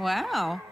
Wow.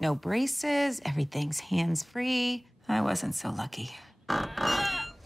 No braces, everything's hands-free. I wasn't so lucky.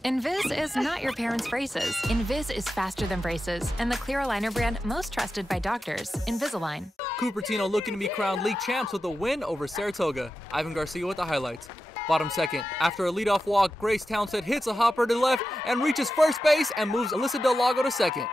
Invis is not your parents' braces. Invis is faster than braces and the clear aligner brand most trusted by doctors, Invisalign. Cupertino looking to be crowned league champs with a win over Saratoga. Ivan Garcia with the highlights. Bottom second. After a leadoff walk, Grace Townsend hits a hopper to left and reaches first base and moves Alyssa Delgado to second.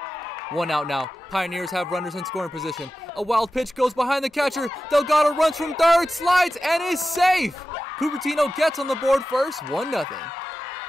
One out now. Pioneers have runners in scoring position. A wild pitch goes behind the catcher. Delgado runs from third, slides, and is safe. Cupertino gets on the board first, 1 0.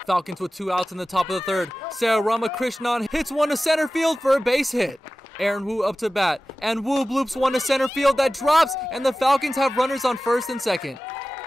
Falcons with two outs in the top of the third. Saira Ramakrishnan hits one to center field for a base hit. Erin Wu up to bat, and Wu bloops one to center field that drops, and the Falcons have runners on first and second.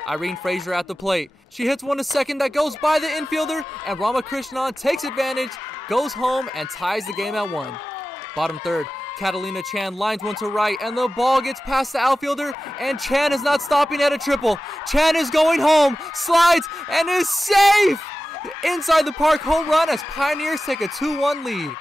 Irene Frazier at the plate. She hits one to second that goes by the infielder, and Ramakrishnan takes advantage, goes home, and ties the game at one. Bottom third, Catalina Chan lines one to right, and the ball gets past the outfielder, and Chan is not stopping at a triple. Chan is going home, slides, and is safe! Inside the park home run as Pioneers take a 2-1 lead.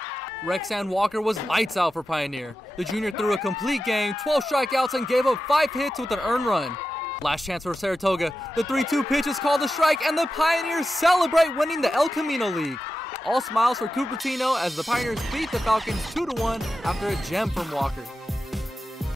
Rexanne Walker was lights out for Pioneer. The junior threw a complete game, 12 strikeouts, and gave up 5 hits with an earned run. Last chance for Saratoga. The 3-2 pitch is called a strike, and the Pioneers celebrate winning the El Camino League. All smiles for Cupertino as the Pioneers beat the Falcons 2-1 after a gem from Walker.